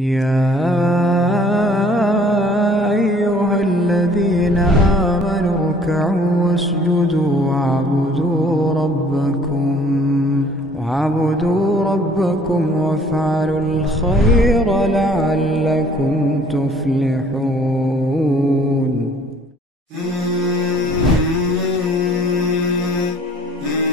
يا أيها الذين آمنوا اركعوا واسجدوا واعبدوا ربكم واعبدوا ربكم وافعلوا الخير لعلكم تفلحون.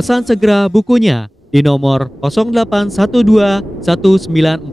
Pesan segera bukunya di nomor 0812 1945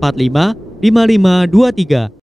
5523